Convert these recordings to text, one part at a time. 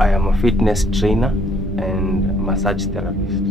I am a fitness trainer and massage therapist.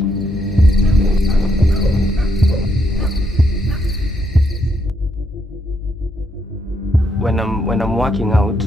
When I'm when I'm working out,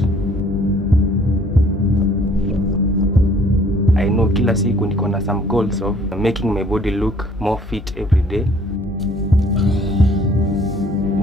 I know kila siku niko na some goals of making my body look more fit every day.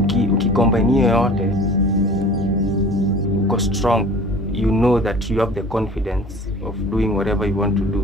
Uki, ukicombine hiyo yote uko strong, you know that you have the confidence of doing whatever you want to do.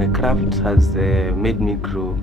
My craft has uh, made me grow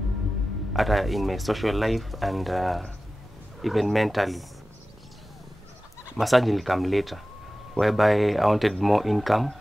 hata in my social life and uh, even mentally. Massage will come later, whereby I wanted more income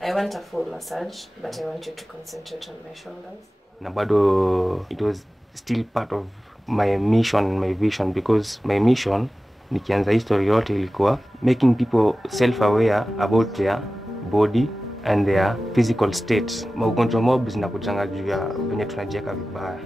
I want a full massage, but I want you to concentrate on my shoulders. na bado it was still part of my mission my vision because my mission nikianza history yote ilikuwa making people self aware about their body and their physical state maugonjwa mob zinakujanga juu ya venye tunajieka vibaya.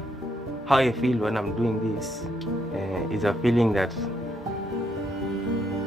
How i feel when i'm doing this uh, is a feeling that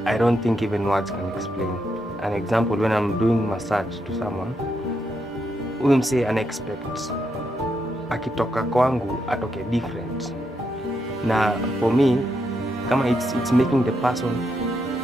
i don't think even words can explain. An example when i'm doing massage to someone huyu msee anaexpect akitoka kwangu atoke different. Na for me kama it's, it's making the person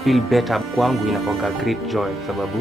feel better kwangu inakoga great joy sababu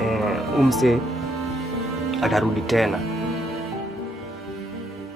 eh, umse atarudi tena.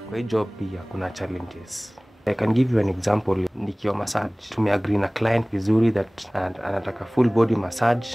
Kwa hii job pia kuna challenges. I can give you an example. Nikiwa massage tumeagree na client vizuri that anataka full body massage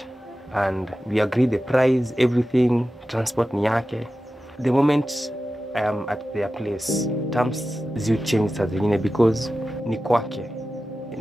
and we agree the price everything transport ni yake. The moment I am at their place terms zi change saa zingine because ni kwake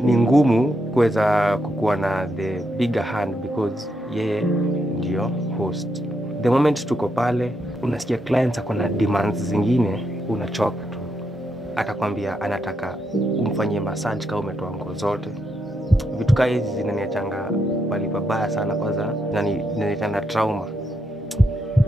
ni ngumu kuweza kukuwa na the bigger hand because yeye ndio host. The moment tuko pale unasikia clients ako na demands zingine unachoka tu. Atakwambia anataka umfanyie massage kama umetoa nguo zote. Vitu kaa hizi zinaniachanga pali pabaya sana kwanza zinani- na trauma.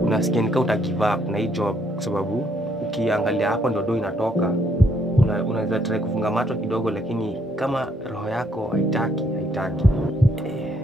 Unasikia nikaa uta give up na hii job kwa sababu ukiangalia hapo ndo do inatoka unaweza try kufunga macho kidogo lakini kama roho yako haitaki haitaki. Eh,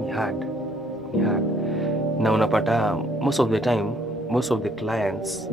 ni hard ni hard. Na unapata most of the time most of the clients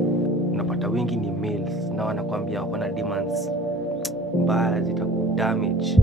unapata wengi ni males na wanakuambia wako na demands mbaya zitakudamage.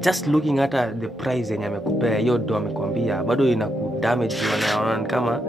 Just looking hata the price yenye amekupea hiyo ndo amekwambia bado inakudamage wanaona kama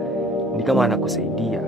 ni kama anakusaidia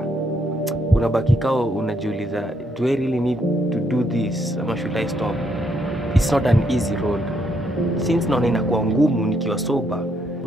unabaki kao unajiuliza do i really need to do this? Ama should i stop? It's not an easy road. Since naona inakuwa ngumu nikiwa sober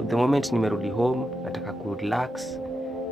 the moment nimerudi home nataka kurelax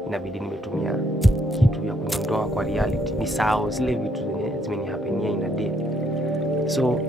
inabidi nimetumia kitu ya kuniondoa kwa reality. Ni sao zile vitu zenye zimenihapenia in a day. So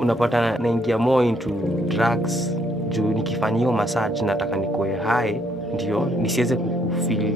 unapata naingia more into drugs juu nikifanya hiyo massage nataka nikoe hai ndio nisiweze kufeel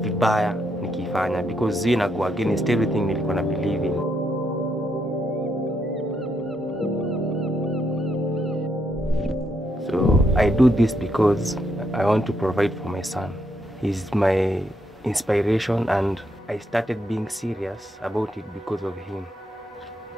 vibaya nikifanya because hiyo inago against everything nilikuwa na believe in. So i do this because i want to provide for my son. He's my inspiration and i started being serious about it because of him.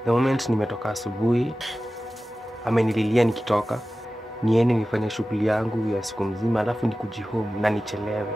The moment nimetoka asubuhi amenililia nikitoka niende nifanye shughuli yangu ya siku mzima alafu nikuji home na nichelewe.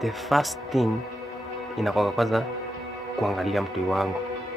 The first thing inakwanga kwanza kuangalia mtoi wangu.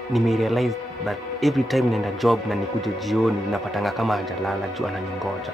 Nimerealize that every time naenda job na nikuje jioni napatanga kama hajalala juu ananingoja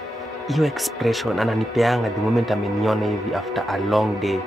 hiyo expression ananipeanga the moment ameniona hivi after a long day.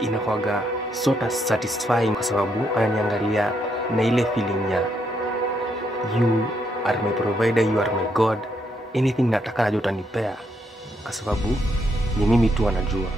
Inakwaga sort of satisfying kwa sababu ananiangalia na ile feeling ya you are my provider you are my god. Anything nataka najua utanipea. Kwa sababu ni mimi tu anajua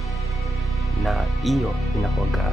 na hiyo inakuwaga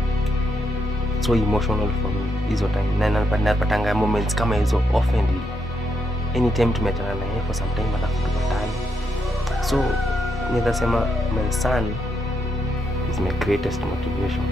so emotional for me hizo time. Na napatanga moments kama hizo oftenly anytime tumeachana na for some time alafu tupatane so nitasema sema my son is my greatest motivation.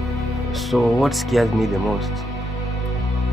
So what scares me the most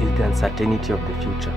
is the uncertainty of the future.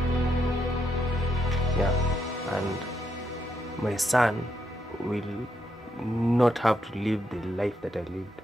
Yeah and my son will not have to live the life that i lived